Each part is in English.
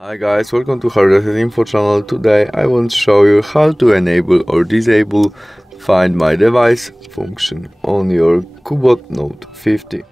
Hi guys, welcome to Hardreset Info channel. Today I want to show you how to enable or disable Find My Device function on your Cubot Note 50.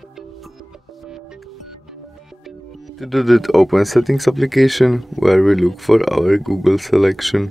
To do that open settings application where we look for our Google selection.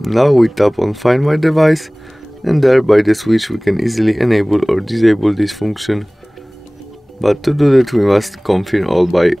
Now we tap on Find My Device and there by the switch we can easily enable or disable this function. But to do that we must confirm all by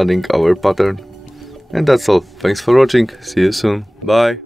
adding our pattern. And that's all. Thanks for watching. See you soon. Bye.